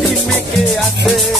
Dime qué hacer,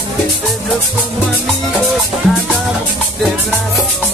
como amigos andamos de brazos.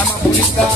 la más bonita,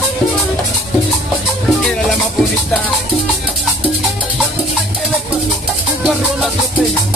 era la más bonita. ¿Qué le pasó? Un carro la atropelló.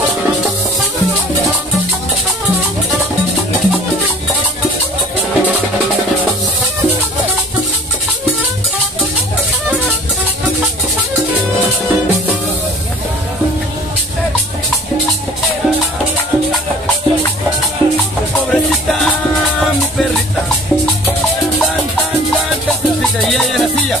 seguía y decía,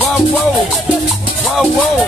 wow, wow, wow, wow.